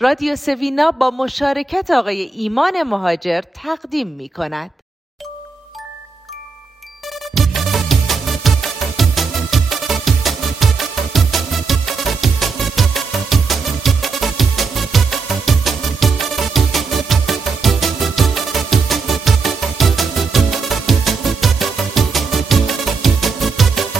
رادیو سوینا با مشارکت آقای ایمان مهاجر تقدیم می کند.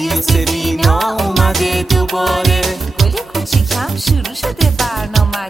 سعی سبینا اومده دوباره. گل کوچیکم شروع شده برنامه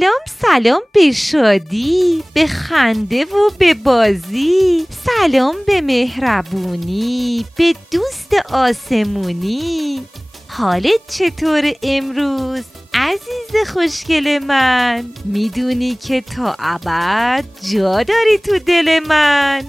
سلام سلام به شادی به خنده و به بازی. سلام به مهربونی به دوست آسمونی. حالت چطور امروز؟ عزیز خوشگل من می‌دونی که تا ابد جا داری تو دل من.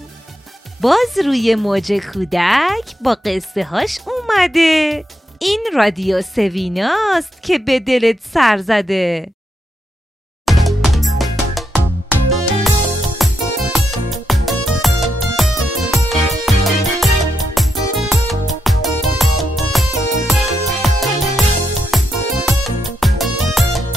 باز روی موج کودک با قصه هاش اومده. این رادیو سویناست که به دلت سر زده.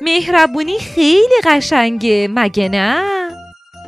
مهربونی خیلی قشنگه مگه نه؟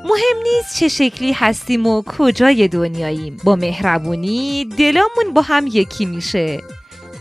مهم نیست چه شکلی هستیم و کجای دنیاییم. با مهربونی دلامون با هم یکی میشه.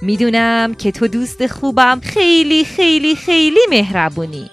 می‌دونم که تو دوست خوبم خیلی خیلی خیلی مهربونی.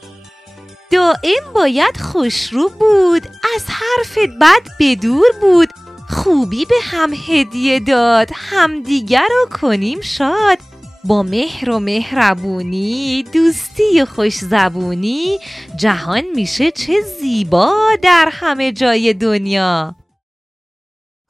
دائم باید خوشرو بود از حرفت بد بدور بود. خوبی به هم هدیه داد همدیگر رو کنیم شاد. با مهر و مهربونی دوستی و خوش زبونی جهان میشه چه زیبا در همه جای دنیا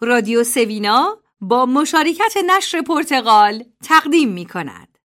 رادیو سوینا با مشارکت نشر پرتغال تقدیم می کند.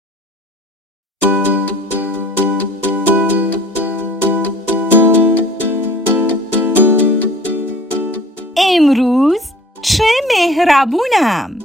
امروز چه مهربونم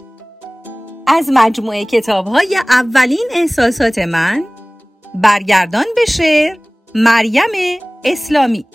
از مجموعه کتاب های اولین احساسات من برگردان به شعر مریم اسلامی.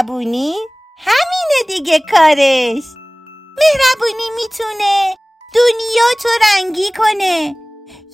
مهربونی؟ همینه دیگه کارش. مهربونی می‌تونه دنیا تو رنگی کنه.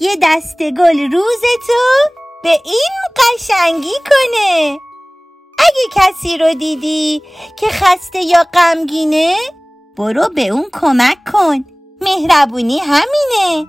یه دست گل روز تو به این قشنگی کنه. اگه کسی رو دیدی که خسته یا غمگینه برو به اون کمک کن. مهربونی همینه.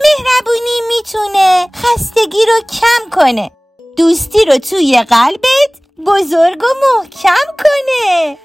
مهربونی می‌تونه خستگی رو کم کنه. دوستی رو توی قلبت بزرگ و محکم کنه.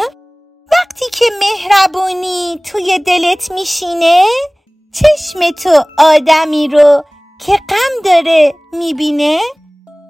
وقتی که مهربونی توی دلت میشینه چشم تو آدمی رو که غم داره می‌بینه.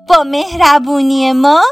با مهربونی ما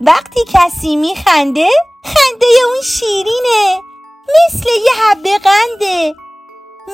وقتی کسی میخنده خنده اون شیرینه. مثل یه حبه قنده.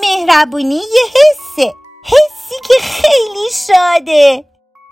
مهربونی یه حسه. حسی که خیلی شاده.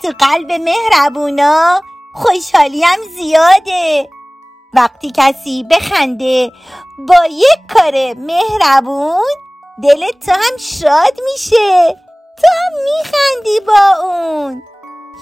تو قلب مهربونا خوشحالی هم زیاده. وقتی کسی بخنده با یک کار مهربون دلت تو هم شاد میشه. تو هم میخندی با اون.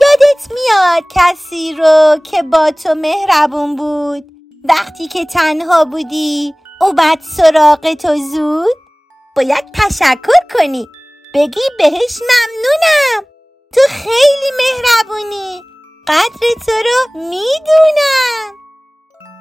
یادت میاد کسی رو که با تو مهربون بود؟ وقتی که تنها بودی اومد سراغ تو زود؟ باید تشکر کنی. بگی بهش ممنونم. تو خیلی مهربونی. قدر تو رو می‌دونم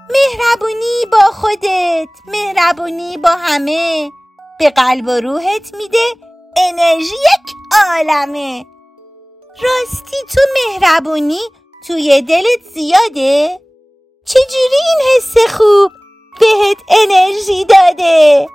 مهربونی با خودت مهربونی با همه به قلب و روحت میده انرژی یک عالمه راستی تو مهربونی توی دلت زیاده؟ چجوری این حس خوب بهت انرژی داده؟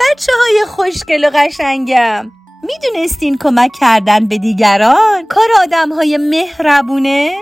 بچه های خوشگل و قشنگم می‌دونستین کمک کردن به دیگران کار آدم های مهربونه؟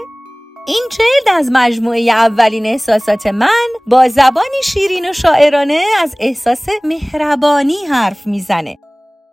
این چرد از مجموعه اولین احساسات من با زبانی شیرین و شاعرانه از احساس مهربانی حرف می‌زنه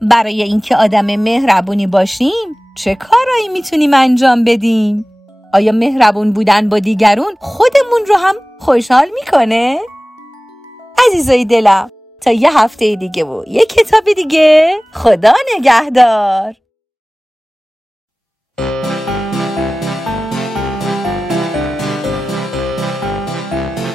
برای اینکه آدم مهربونی باشیم چه کارایی می‌تونیم انجام بدیم؟ آیا مهربون بودن با دیگرون خودمون رو هم خوشحال می‌کنه؟ عزیزای دلم تا یه هفته دیگه و یه کتاب دیگه. خدا نگهدار.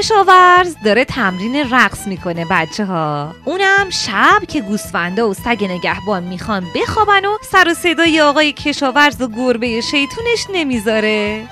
کشاورز داره تمرین رقص می‌کنه بچه ها اونم شب که گوسفندا و سگ نگهبان می‌خوان بخوابن و سر و صدای آقای کشاورز و گربه شیطونش نمی‌ذاره.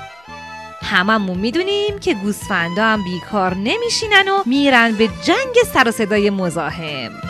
هممون می‌دونیم که گوسفندا هم بیکار نمیشینن و میرن به جنگ سر و صدای مزاحم.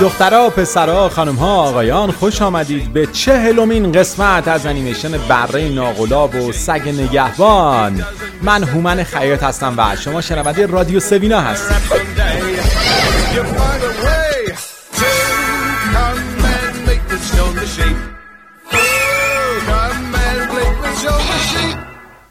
دخترها، پسرها، خانمها، آقایان خوش آمدید به چهلمین قسمت از انیمیشن بره ناغلاب و سگ نگهبان. من هومن خیاط هستم و شما شنونده رادیو سوینا هستید.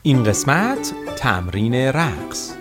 این قسمت تمرین رقص.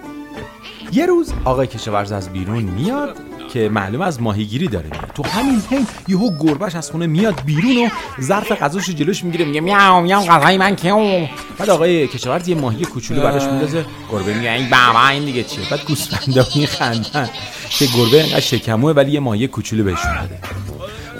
یه روز آقای کشاورز از بیرون میاد که معلوم از ماهیگیری داره میاد تو همین حین یهو گربش از خونه میاد بیرون و ظرف غذاش رو جلوش می‌گیره میگه میاو میاو غذای من کیو؟ بعد آقای کشاورز یه ماهی کوچولو براش میندازه. گربه میگه این بابا این دیگه چیه؟ بعد گوسفندا میخندن. که گربه اینقدر شکموه ولی یه ماهی کوچولو بهشون داده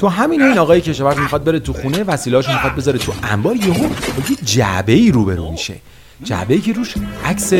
تو همین این آقای کشاورز می‌خواد بره تو خونه وسیله‌هاشو می‌خواد بذاره تو انبار یهو با یه جعبه ای روبرو میشه. جعبه ای که روش عکس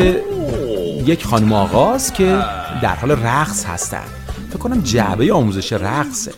یک خانم آقاست که در حال رقص هستن. فکر کنم جعبه آموزش رقصه.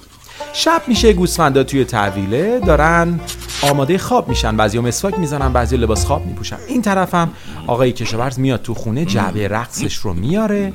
شب میشه گوسفندا توی تحویله دارن آماده خواب میشن. بعضی مسواک می‌زنن بعضی لباس خواب میپوشن. این طرفم آقای کشاورز میاد تو خونه جعبه رقصش رو میاره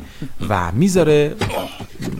و می‌ذاره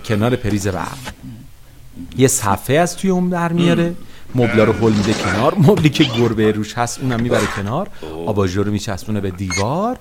کنار پریز برق. یه صفحه از توی اون در میاره. مبلا رو هل میده کنار. مبلی که گربه روش هست اونم می‌بره کنار. آباژور رو میچسبونه به دیوار.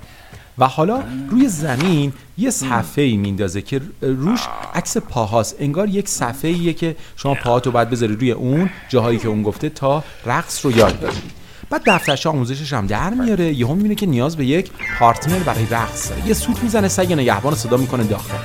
و حالا روی زمین یه صفحه ای میندازه که روش عکس پاهاست. انگار یک صفحه ایه که شما پاهاتو باید بذاری روی اون جاهایی که اون گفته تا رقص رو یاد بگیری. بعد دفترش آموزشش هم در میاره. یهو می‌بینه که نیاز به یک پارتنر برای رقص داره. یه سوت می‌زنه سگ نگهبان صدا می‌کنه داخل.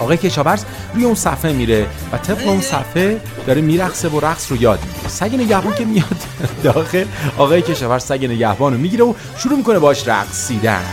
آقای کشاورز روی اون صفحه میره و طبق اون صفحه داره میرقصه و رقص رو یاد می‌گیره. سگ نگهبان که میاد داخل آقای کشاورز سگ نگهبان رو می‌گیره و شروع می‌کنه باش رقصیدن.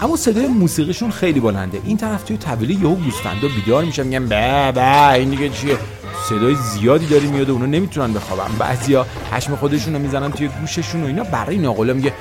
اما صدای موسیقیشون خیلی بلنده. این طرف توی طویله یهو گوسفندا بیدار میشن میگن به به این دیگه چیه؟ صدای زیادی داری میاد و اونا نمی‌تونن بخوابن. بعضیا پشم خودشون رو می‌زنن توی گوششون و اینا. برای ناقلا میگه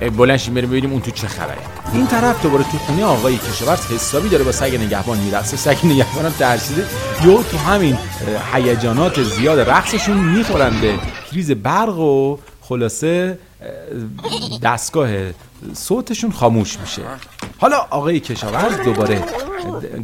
بلند شیم بریم ببینیم اون تو چه خبره. این طرف دوباره تو خونه آقای کشاورز حسابی داره با سگ نگهبان میرقصه. سگ نگهبان هم ترسیده. یهو تو همین هیجانات زیاد رقصشون می‌خورن به پریز برق و خلاصه اه، دستگاه صوتشون خاموش میشه. حالا آقای کشاورز دوباره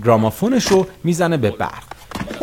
گرامافونش رو می‌زنه به برق.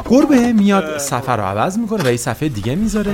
گربه میاد صفحه رو عوض می‌کنه و یه صفحه دیگه می‌ذاره.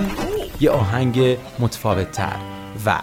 یه آهنگ متفاوت تر و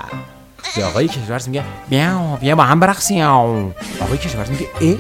به آقای کشاورز میگه بیا بیا با هم برقصیم آقای کشاورز میگه اه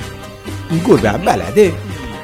این گربه هم بلده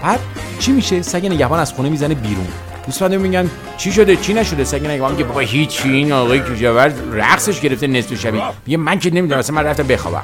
بعد چی میشه سگ نگهبان از خونه می‌زنه بیرون گوسفندا میگن چی شده چی نشده سگ نگهبان میگه بابا هیچی این آقای کشاورز رقصش گرفته نصف شبی میگه من که نمی‌دونم اصلا من رفتم بخوابم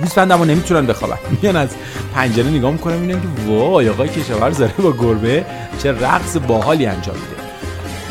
گوسفند اما نمی‌تونن بخوابن میان از پنجره نگاه می‌کنن می‌بینن که وای آقای کشاورز داره با گربه چه رقص باحالی انجام میده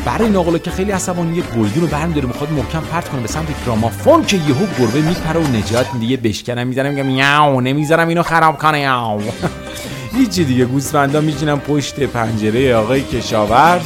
برای ناقلا که خیلی عصبانی یه گلدون رو برمیداره می‌خواد محکم پرت کنه به سمت گرامافون که یهو گربه میپره و نجات میده. یه بشکنم می‌زنه میگم یاو نمی‌ذارم اینو خراب کنه یاو. هیچی دیگه گوسفندا میشینن پشت پنجره آقای کشاورز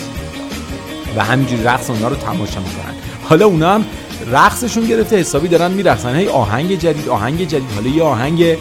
و همینجوری رقص اونا رو تماشا می‌کنن. حالا اونا هم رقصشون گرفته حسابی دارن میرقصن. هی آهنگ جدید آهنگ جدید. حالا یه آهنگ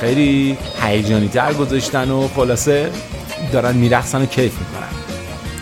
خیلی هیجانی تر گذاشتن و خلاصه دارن میرقصن و کیف می‌کنن.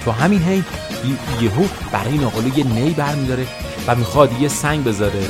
تو همین هی یهو برای ناقلو یه نی برمیداره و می‌خواد یه سنگ بذاره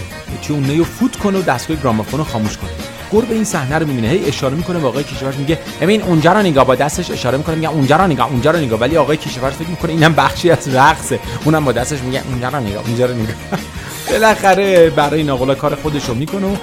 توی اون نی رو فوت کنه و دستگاه گرامافون رو خاموش کنه. گربه این صحنه رو می‌بینه هی اشاره می‌کنه به آقای کشاورز میگه ببین اونجا رو نگاه با دستش اشاره می‌کنه میگه اونجا رو نگاه اونجا رو نگاه. ولی آقای کشاورز فکر می‌کنه اینم بخشی از رقصه. اونم با دستش میگه اونجا رو نگاه اونجا رو نگاه. بالاخره برای ناقلا کار خودش رو می‌کنه و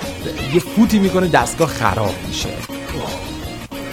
یه فوتی می‌کنه دستگاه خراب میشه.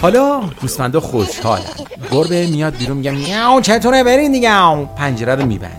حالا گوسفندا خوشحالن گربه میاد بیرون میگه میاو چطوره؟ برین دیگه. پنجره رو میبنده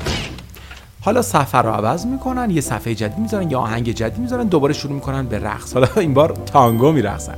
حالا صفحه رو عوض می‌کنن یه صفحه جدید می‌ذارن یا آهنگ جدید می‌ذارن دوباره شروع می‌کنن به رقص. حالا این بار تانگو میرقصن.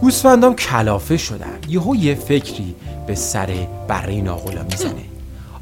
گوسفندام کلافه شدن. یهو یه فکری به سر بره ناقلا می‌زنه.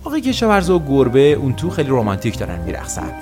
آقای کشاورز و گربه اون تو خیلی رمانتیک دارن میرقصن.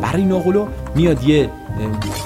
برای ناقلا میاد یه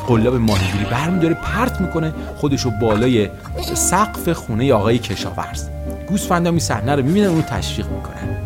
قلاب ماهیگیری برمیداره پرت می‌کنه خودشو بالای سقف خونه آقای کشاورز. گوسفندا این صحنه رو می‌بینن اونو تشویق می‌کنن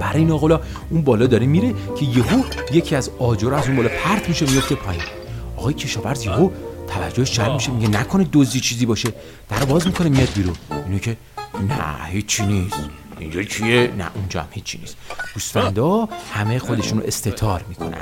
برای ناقلا اون بالا داره میره که یهو یکی از آجرها از اون بالا پرت میشه میفته پایین. آقای کشاورز یهو توجهش جلب میشه میگه نکنه دزدی چیزی باشه. در باز می‌کنه میاد بیرون. اینو که نه هیچی نیست. اینجا چیه؟ نه اونجا هم هیچی نیست. گوسفندا همه خودشون رو استتار می‌کنن.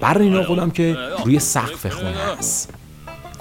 برای ناقلا هم که روی سقف خونه است.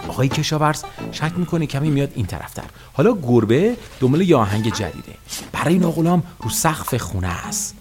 آقای کشاورز شک می‌کنه کمی میاد این طرفتر. حالا گربه دنبال یه آهنگ جدیده. برای ناغلام رو سقف خونه است.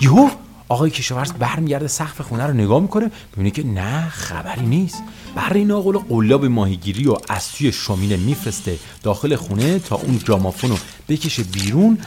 یهو آقای کشاورز برمیگرده سقف خونه رو نگاه می‌کنه می‌بینه که نه خبری نیست. برای ناقل قلاب ماهیگیری و از توی شومینه میفرسته داخل خونه تا اون گرامافون رو بکشه بیرون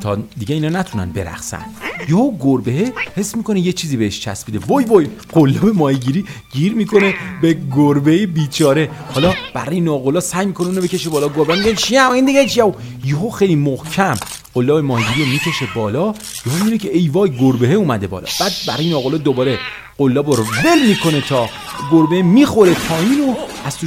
تا دیگه اینا نتونن برقصن. یهو گربه حس می‌کنه یه چیزی بهش چسبیده. وای وای قلاب ماهیگیری گیر می‌کنه به گربه بیچاره. حالا برای ناقلا سعی می‌کنه اونو بکشه بالا. گربه میگه چیه؟ این دیگه چیه؟ یهو خیلی محکم قلاب ماهیگیری می‌کشه بالا یهو می‌بینه که ای وای گربه اومده بالا. بعد برای ناقلا دوباره قلاب رو ول می‌کنه تا گربه می‌خوره پایین و از تو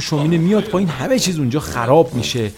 شومینه میاد پایین. همه چیز اونجا خراب میشه.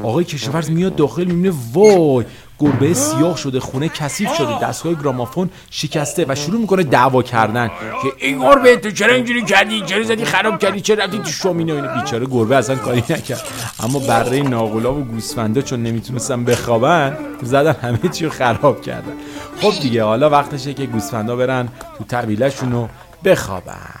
آقای کشاورز میاد داخل می‌بینه وای گربه سیاه شده خونه کثیف شده دستگاه گرامافون شکسته و شروع می‌کنه دعوا کردن که این گربه تو چرا اینجوری کردی چرا زدی خراب کردی چرا رفتی تو شومینه اینو بیچاره گربه اصلا کاری نکرد. اما برای ناقلا و گوسفندا چون نمی‌تونستن بخوابن زدن همه چی خراب کردن. خب دیگه حالا وقتشه که گوسفندا برن تو طویلشون رو بخوابن.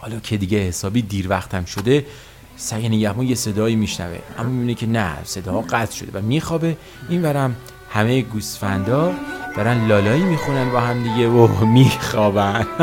حالا که دیگه حسابی دیر وقتم شده سگ نگهبان یه صدایی میشنوه. اما می‌بینه که نه صداها قطع شده و میخوابه. این ورم همه گوسفندا دارن لالایی می‌خونن با هم دیگه. و میخوابن.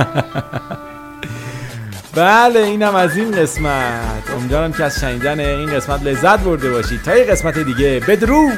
بله اینم از این قسمت. امیدوارم که از شنیدن این قسمت لذت برده باشید. تا یه قسمت دیگه بدرود!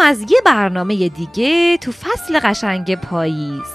از یه برنامه دیگه تو فصل قشنگ پاییز.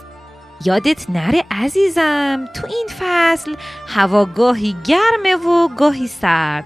یادت نره عزیزم تو این فصل هوا گاهی گرمه و گاهی سرد.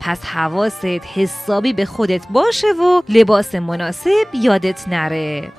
پس حواست حسابی به خودت باشه و لباس مناسب یادت نره.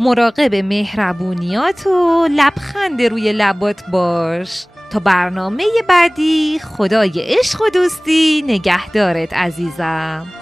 مراقب مهربونیات و لبخند روی لبات باش. تا برنامه بعدی خدای عشق و دوستی. نگهدارت عزیزم.